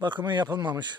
bakımı yapılmamış,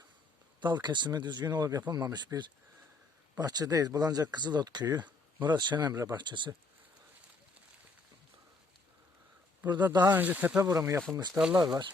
dal kesimi düzgün olup yapılmamış bir bahçedeyiz. Bulancak Kızılot Köyü, Murat Şenemre bahçesi. Burada daha önce tepe vurumu yapılmış dallar var.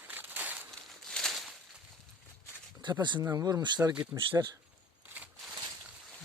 Tepesinden vurmuşlar gitmişler.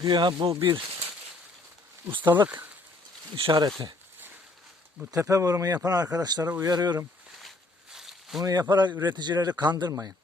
Güya bu bir ustalık işareti. Bu tepe vurumu yapan arkadaşlara uyarıyorum. Bunu yaparak üreticileri kandırmayın.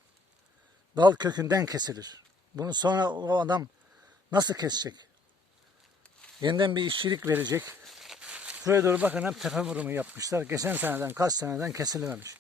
Dal kökünden kesilir. Bunu sonra o adam nasıl kesecek? Yeniden bir işçilik verecek. Şuraya doğru bakın hep tepe vurumu yapmışlar. Geçen seneden kaç seneden kesilmemiş.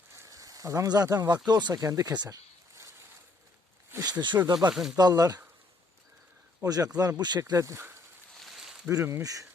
Adamın zaten vakti olsa kendi keser. İşte şurada bakın dallar, ocaklar bu şekle bürünmüş.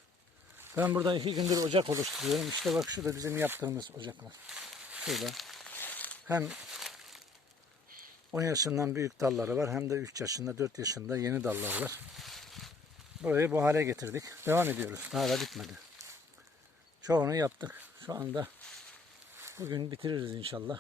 Ben burada iki gündür ocak oluşturuyorum. İşte bak şurada bizim yaptığımız ocaklar. Şurada. Hem 10 yaşından büyük dalları var hem de 3 yaşında 4 yaşında yeni dalları var. Burayı bu hale getirdik. Devam ediyoruz. Daha da bitmedi. Çoğunu yaptık. Şu anda bugün bitiririz inşallah.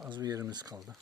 Az bir yerimiz kaldı.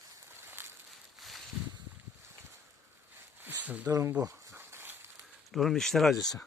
İşte durum bu. Durum işler acısı.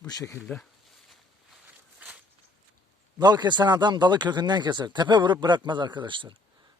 Bu şekilde. Dal kesen adam dalı kökünden keser. Tepe vurup bırakmaz arkadaşlar.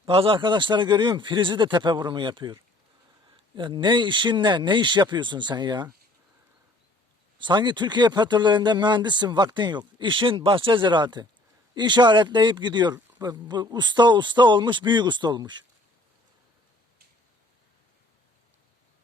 Bazı arkadaşları görüyorum filizi de tepe vurumu yapıyor. Ya ne işin ne? Ne iş yapıyorsun sen ya? Sanki Türkiye petrollerinde mühendissin vaktin yok. İşin bahçe ziraatı. İşaretleyip gidiyor. Usta usta olmuş, büyük usta olmuş.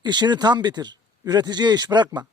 İşini tam bitir. Üreticiye iş bırakma.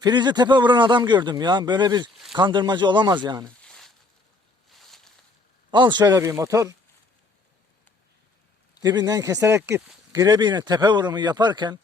Filizi tepe vuran adam gördüm ya. Böyle bir kandırmacı olamaz yani. Al şöyle bir motor. Dibinden keserek git. Grebiğine tepe vurumu yaparken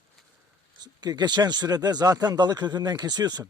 ge- geçen sürede zaten dalı kökünden kesiyorsun.